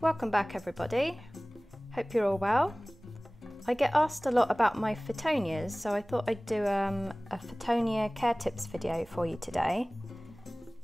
Welcome back everybody. Hope you're all well. I get asked a lot about my Fittonias, so I thought I'd do um, a Fittonia care tips video for you today.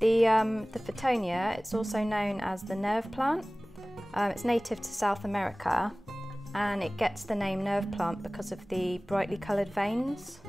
The, um, the Fittonia, it's also known as the nerve plant. Um, it's native to South America and it gets the name nerve plant because of the brightly coloured veins.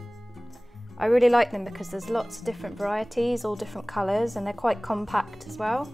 I really like them because there's lots of different varieties, all different colours, and they're quite compact as well.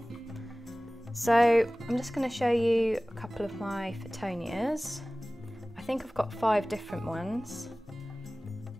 So I'm just going to show you a couple of my Fittonias. I think I've got five different ones.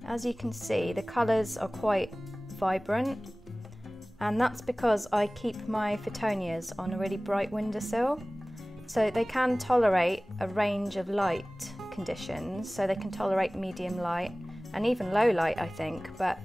As you can see, the colours are quite vibrant, and that's because I keep my Fittonias on a really bright windowsill. So they can tolerate a range of light conditions, so they can tolerate medium light and even low light I think, but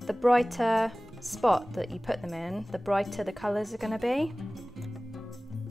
the brighter spot that you put them in, the brighter the colours are going to be.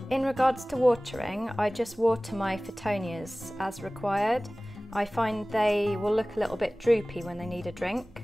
In regards to watering, I just water my Fittonias as required. I find they will look a little bit droopy when they need a drink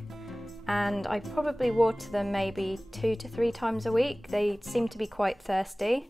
and I probably water them maybe two to three times a week. They seem to be quite thirsty.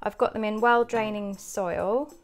I've got them in well draining soil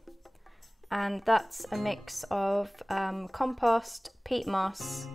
and that's a mix of um, compost, peat moss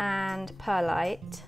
and perlite.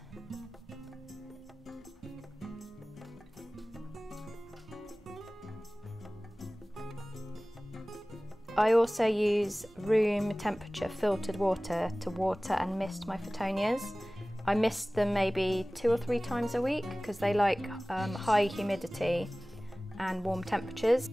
I also use room temperature filtered water to water and mist my Fittonias. I mist them maybe two or three times a week because they like um, high humidity and warm temperatures.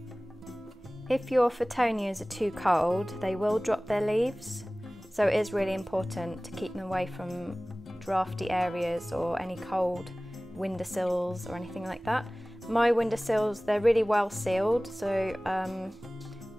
If your Fittonias are too cold, they will drop their leaves. So it is really important to keep them away from drafty areas or any cold windowsills or anything like that. My windowsills, they're really well sealed, so um,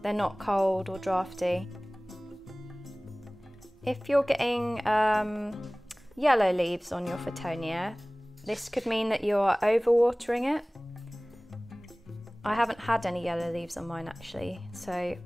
they're not cold or drafty. If you're getting um, yellow leaves on your Fittonia, this could mean that you're overwatering it. I haven't had any yellow leaves on mine actually, so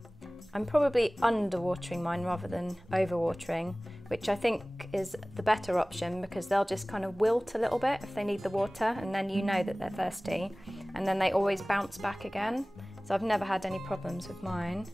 I'm probably underwatering mine rather than overwatering, which I think is the better option because they'll just kind of wilt a little bit if they need the water and then you know that they're thirsty and then they always bounce back again. So I've never had any problems with mine.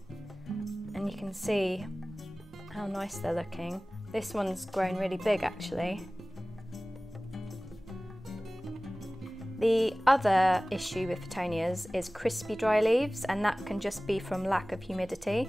And you can see how nice they're looking. This one's grown really big actually. The other issue with Fittonias is crispy dry leaves and that can just be from lack of humidity.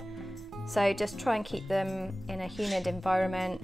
So just try and keep them in a humid environment.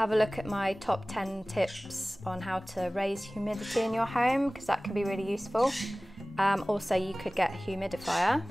Have a look at my top 10 tips on how to raise humidity in your home because that can be really useful. Um, also you could get a humidifier.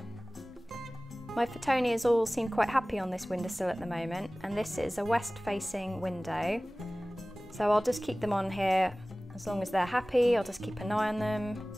My Fittonias all seem quite happy on this windowsill at the moment and this is a west facing window. So I'll just keep them on here as long as they're happy, I'll just keep an eye on them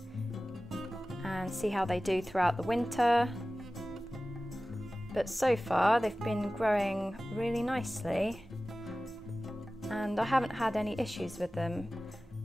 and see how they do throughout the winter. But so far they've been growing really nicely and I haven't had any issues with them.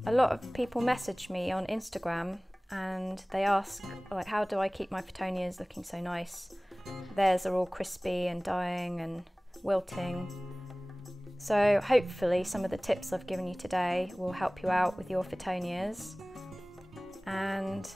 A lot of people message me on Instagram and they ask like how do I keep my Fittonias looking so nice? Theirs are all crispy and dying and wilting so hopefully some of the tips I've given you today will help you out with your Fittonias. And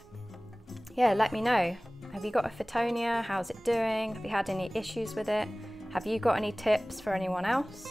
yeah, let me know. Have you got a Fittonia? How's it doing? Have you had any issues with it? Have you got any tips for anyone else?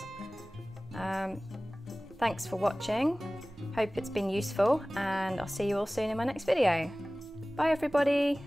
Um, thanks for watching. Hope it's been useful and I'll see you all soon in my next video. Bye everybody.